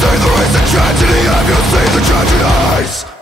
see the recent tragedy? Have you seen the tragedies?